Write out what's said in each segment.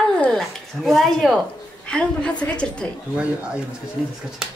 alla waayo xarunta maxaad saga jirtay waayo ayaan iska jiniinta iska jira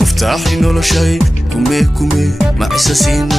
muftaaxi noloshay kume kume macisa siino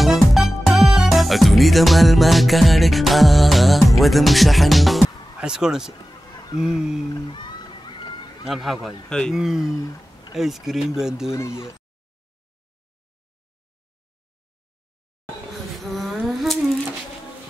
adduunida maalmaa ka hadhay ah, wada mushaxano waxay iska odhanaysa naa maxaa ku haya ice cream baan doonayaa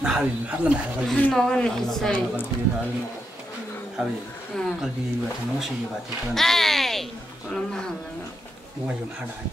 maxabiib maxaad la naxay qalbiga nooga nixisay qalbiga xabiib qalbigayga waata noloshayga baatay kalan kulama hadlayo waayo maxaa dhacay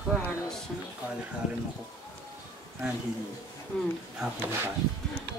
koo cadhaysan qaali raali noqo aan hidiye Hmm. maxaa kugu dhacay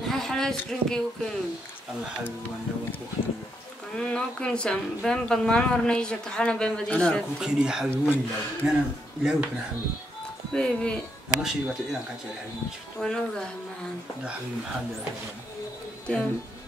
maxay xalaa iskriinkay u keenay alla xabiib waan dhawan ku keenaya Kan noo keenaysaa been bad maalin horena ii sheegtay xalna been bad ii anaa ku sheegtay keenaya xabiib waan ilaawi miyaanan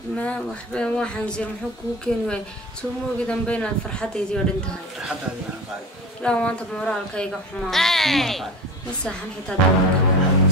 ilaawi karin xabiib baby noloshayga waata inaan kaa jecel xabiib ma jirto waan ogahay macaan hadda xabiib maxaa leedahay dee ma waxba waxaan jir muxuu kuu keeni waayay soo moogi dambe inaad farxadaydii oo dhan tahay farxaddaadi waxaan qaaday ilaa maanta moraalkayga xumaa Xumaa qaaday ma saaxan xitaa dumarka waan ku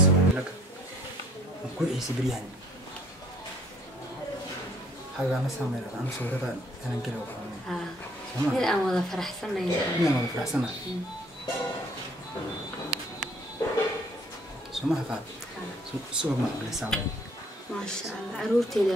caruurteeda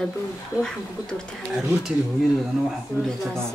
waxaan kugu doortay caruurteeda hooyadoodana waxaan kugu doortay baa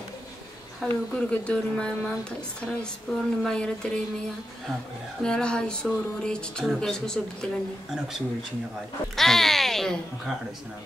hadow guriga dooni maayo maanta stress boorni baan yara dareemayaa maxaa ku ilaha meelaha ay soo uruuriyay jijooga iska soo bedelanay anaa kusoo wareejinaya qaali ee waan kaa cadhaysanaa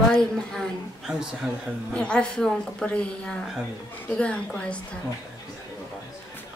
waayo macaan xawi si xawi xawi ee cafi waan ku baryayaa xawi dhigahan ku haystaa waan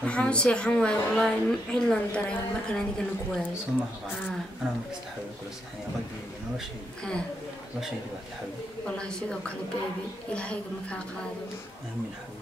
waxaan u seexan waayo wallaahi cidlan dareemo markaan adigana ku waayo somaha qaad haa anaa markasta xawi kula saxanya qalbigayga noloshayda haa noloshayda waa xawi wallaahi sidoo kale beebi ilaahayga makaa qaado aamin xawi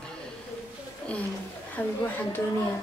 xabib waxaan doonayaa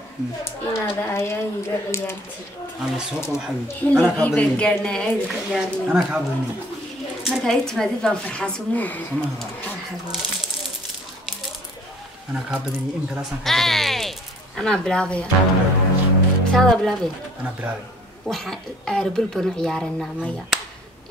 inaad aayaayiga ciyaartid aan la soo qabo xawi anaa kaa xilligii baan badanaya gaarnay aayada ka ciyaarnay anaa kaa badanaya marka ay timaadid baan farxaaso muugi somaha qaad anaa kaa badanaya imikadaasaan kaa badanaya أنا بلافي سادة بلافي أنا بلافي وح أعرف البنو عيارنا مايا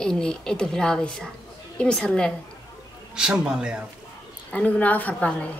إني إنت بلافي سا إيه مثلا شن بالي أعرف أنا قلنا أفر بالي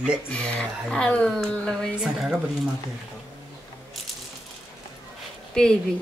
لا يا هاي الله. يا ما تيجي بيبي.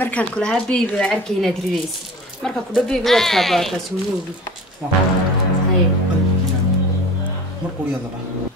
markaan kulahaa baby waa arkay inaad ridaysa markaa kudha baby waad kaabaataa sumuugi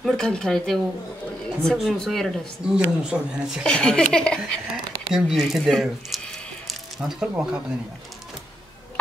markaan kale de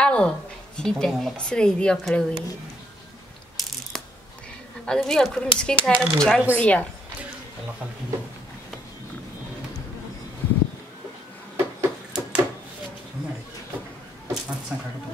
al hida sidaydii oo kale weeye. Adigu yaa kuri miskiintaana ku jecel ku ciyaar. マッツさんかけと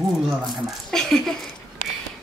wuu udoodan kana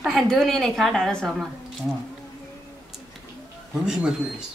waxaan doonaya inay kaa dhacdo soomaal wabixii maad ku celis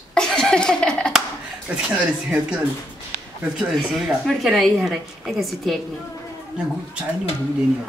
waad ka celisay waad ka celisay waad ka celisay adiga markana ii hadhay inkaasu taagni nagu jacayni waan kugu dheeniya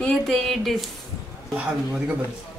niyadda ii dhis waxaad waad iga badisay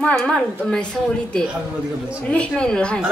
ma maan dhamaysan welide lix mayna lahayn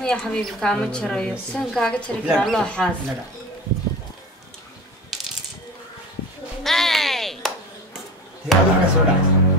maya xabiibkaa ma jarayo san kaaga jari karaa looxaas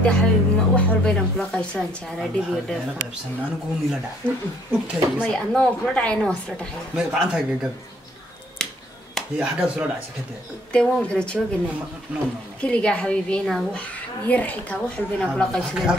de xabiib wax walba inaan kula qaybsadaan jeclaa dhib iyo dheer maya adna waan kula dhacayna waan isla dhacay dee xaggaad sula dhacaysa ka dee dee waan kala jooganaa keligaa xabiibi inaan wax yar xitaa wax walba inaan kula qaybsadaan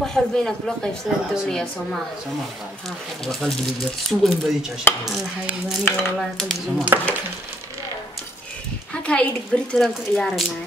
wax walba inaan kula qaybsadaan doonayaa soo maaha soo ma aqaan haa xabiibi waa qalbigayga si weyn baad ii jeceshahay alla xabiibi aniga wallaahi qalbigeyga halkaa ii dhig beritolaan ku ciyaaranaa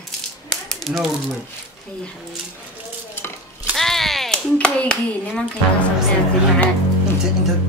inoo urwey haya xabiibi ninkaygii nimankaygaa sameeyantay macaan jirtan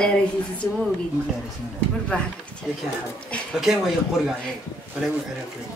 dheeraysiisay ma ogid ma dheeraysan ma dheeraysan mar baa xagga ka jira keen xabi balkeen waayo qoriga aniga balay u xiraa fulay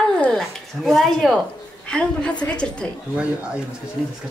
alla waayo xarunta maxaad saga jirtay waayo ayaan iska jira intaas ka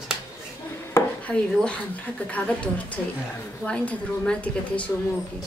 حبيبي وحن حقك هذا دورتي نعم. وانت الروماتيكا تيسو موكي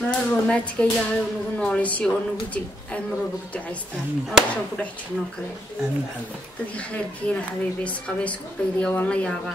من الروماتيكا يا هاي ونو نوليسي ونو جيل امرو بكتو عايستا وشان كو دحجر نوكلا آمين حبيبي. تدي خير كينا حبيبي. سقبيس قيدي. والله يا با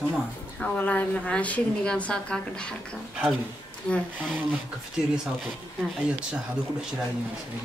سما ها والله معاشيك نيغان ساكاك دحركا حبيبي. أنا والله في كافيتيريا ساطو أي تشاهد وكل حشرة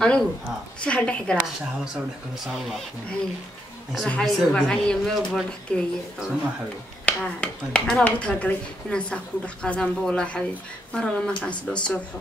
أنا ها. شهر لحق لها. شهر وصار لحق لها صار الله anaa ugu talagalay inaan saa kuu dhex qaadaanba walaa xabiib mar alla markaan sidhoo sooxo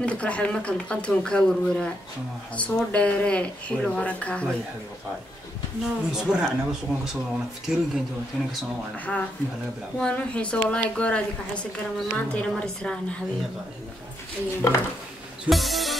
mida kale xabiib markaan baqanta on kaa werweraa soo dheeree xilli hore kaa waan u xiisa walaahi gooraadi kaxaysa garama maantayna mar israacna habeeb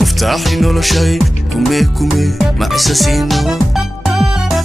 افتحي نولو شاي كومي كومي مع إساسي نولو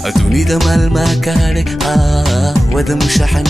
أتوني دم المكاري آه ودم شحن.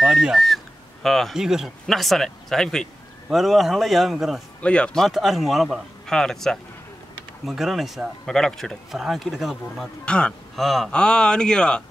فاريا. آه. ها يقول نحسن صاحبي مروا هلا يا مقرن؟ لا يا ما تعرفه أنا برا ها رتسا مقرن إيسا. مقرن كشته فرحان كده كذا بورنات. ها ها ها أنا كيرا.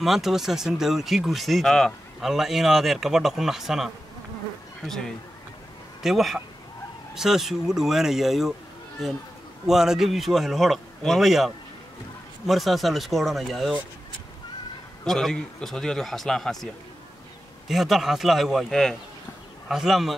ما أنت بس هسند دور كي غرسي ها آه. الله إين هذا يا كبر دخول نحسنا حسي تروح ساس ودوانا يا يو وأنا قبل شوي الهرق والله يا mar saasaa laysku odhanayaayo wasoodigii wasoodigii adigo xaaslaan maxaa siiya dee haddaan xaaslahay waayo ee xaaslaa ma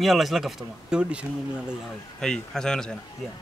miyaa laysla gaftama gabadhiisa miyaan la yaabay hay maxaa sameynaysaa ya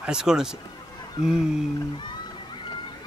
waxay iska odhanaysa "Mm,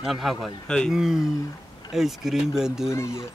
naa maxaa ku haya Hey. "Mm, ice cream baan doonayaa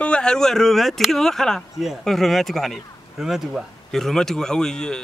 waxaan waa romantic ma wax kala ya waa romantic waxaan iyo romantic waa iyo romantic waxa weeye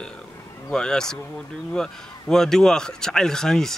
waa yaas waa- waa di waa jacaylka khamiis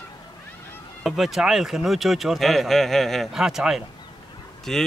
noo jooji horta hee halkaa. hee hee hee maxaa jacayla dee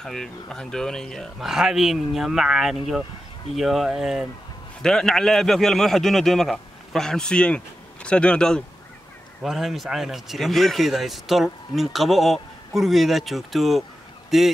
xabiib waxaan doonayaa maxabiimiya macaan iyo iyo een, dee naclaa baa ku yaala ma waxaa doonaa doon markaa waxaan siiya in saa doonaa adigu waar hamis cayna reerkeeda haysatol nin qabo oo gurigeedaa joogto dee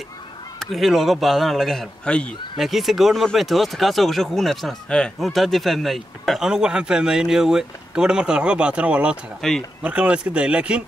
wixii looga baadana laga helo haye laakiinse gabadh marba inta hoosta kaa soo gasho kugu neebsanaysa hee anuu taa dee fahmaayey anugu waxaan fahmaayey gabadha markaad wax uga baatana waa loo tagaa haye markana la iska daya laakiin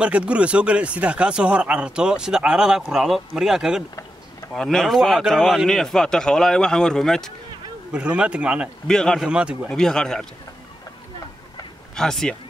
markaad guriga soo gala sida kaa soo hor cararto sida caaradaa ku raacdo maryaa kaga dh- waa Anu neef baa taa xoolaa waxaan waa romantic bal romantic macnaa biya qaarka romantic ma waa biyaha qaarka cabta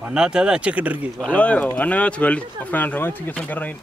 waa naata adaa jeka dhargeed والله أنا تقولي وكان رومانتيك جدا قرين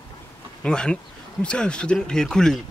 وحن مسافر سودان رير كلي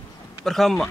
بركام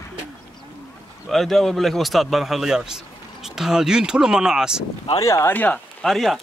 هذا اول بالله أستاذ با محمد الله يعرف استاذين طول ما نعاس arya arya arya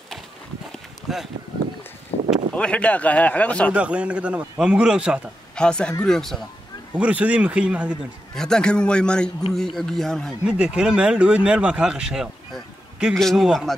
wixii dhaaqa ha xagaa ku soo socota dhaaqlay naga danaba waa muguriga ku socota haa saaxib guriga ku socdaa muguriga soo imika yimi maxaad ka doonaysa haddaan kamin waayo maanay gurigay agyahaan hayn midda kale meel dhaweyd meel baan kaa qashayo Hee. gebigaaga waa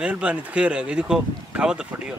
meel baan idinka yareegay idinkoo kaabada fadhiyo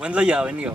waan la yaabay niyo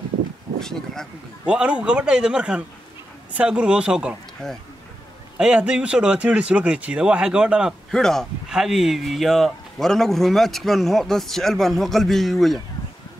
waa anigu gabadhayda markaan saa guriga usoo galo hee ayaa hadday igu soo dhawaatay hidhi sula kala jiida waxay gabadhana hidhaa xabiib iyo war anagu romantic baan noo dad jecel baan noo qalbigii weeyaan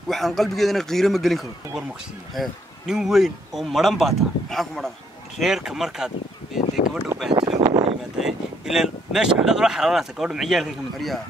waxaan qalbigeedana qiiro ma gelin karo warmaqsiiya hee nin weyn oo madhan baa tahay maxaan ku madhana reerka markaad ee, dee gabadha u baahatay reerka loo yimaadaye ilaan meesha cidhad ula xararanaysa gabadha miciyaalka ka mid maryaa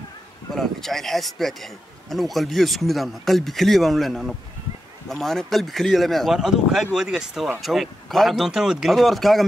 walaalka jacayl xaasid baa tahay anagu qalbiyo isku mid aanu nahay. qalbi keliya baanu leenahay anagu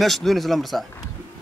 meesha doonaysa lamar saax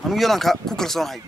anigu yadaan kaa ku kalsoonahay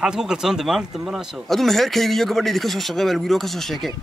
waxaad ku kalsoonta maalinta dambana soo aduu meherkayga iyo gabadhayda kasoo shaqey baa lagu yidhi oo kasoo sheekee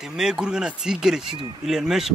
dee mee guriganaad sii gelay siduu ilaan meesha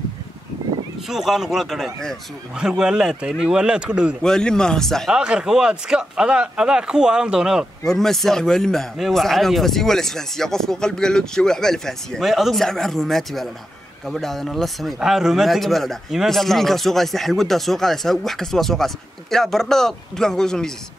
suuqaana kula gadheen hee suuq waar waa laad tahay ni waa laad ku dhowda waali maaha saax aakhirka waad iska adaa adaa ku waalan doona ord war ma saax waali maaha Mee waa Saax baan caadi oo- fasi- waa la isfahansiiyaa qofka qalbiga loo dushay waxbaa la fahansiiyaa Mee adigu- saax waxaan romanti baa la dhahaa قبل هذا الله سمي رومانتك بلا ده سكرين كسوق هذا حلو ده سوق هذا سو وح كسوق سوق هذا إلى برد ده دكان كل سو ميزيس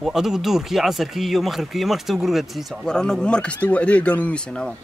وأدوك دور كي عصر كي يوم مخرب كي مركز تقول قد سيس ورانا مركز تقول أدي جانو ميسي نعم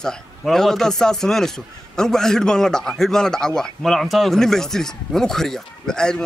صح ولا هذا الساعة سمي نسو أنا بقى هيد بان لا دعاء هيد بان لا دعاء واحد ملا عم تاوي نبي استريس ما مكهريا بعد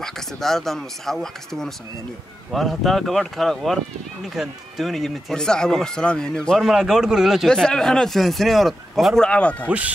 wax kasta daaradaan masaxaa wax kasta waan u sameeyaa niyo waar haddaa gabadh kale waar ninkan doonaya war matiilay saaxib waan ku salaamaya niyo waar malaa gabadh guriga la bes saaxib joogtaa waxaanaad fahansanay orod qof War- ku dhacaa baa tahay wush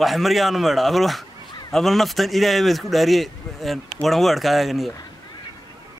waxay maryaanu meedha abal abal naftan ilaahay baad ku dhaariyey waran weerhkaaga niyo